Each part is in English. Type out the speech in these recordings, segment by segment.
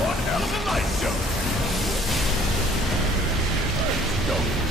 one hell of a light show. Let's.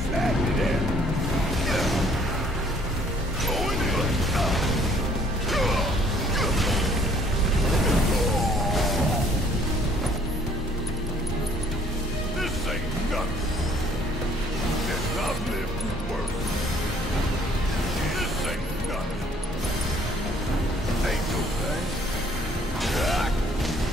Who's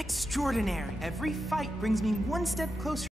Extraordinary. Every fight brings me one step closer